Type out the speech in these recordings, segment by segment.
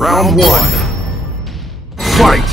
Round one. Fight!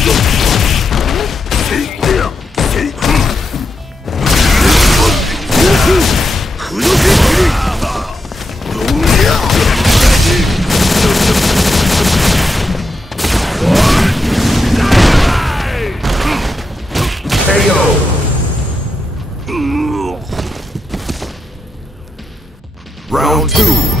Round two.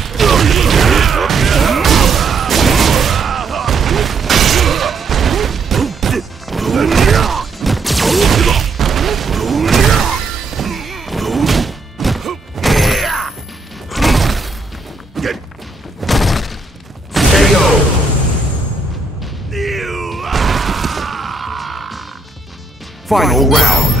Final round.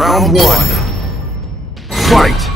Round one. Fight!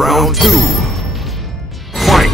Round two. Fight!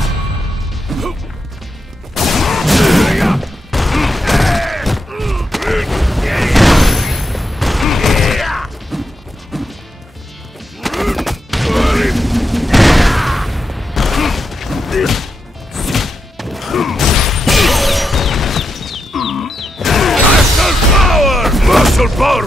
Muscle power!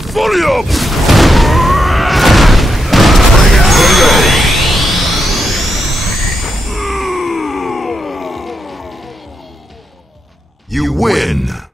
You win!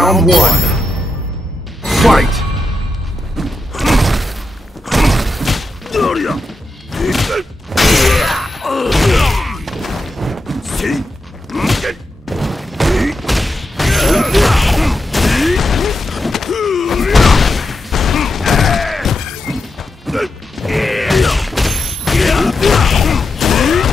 Round one.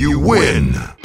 You win!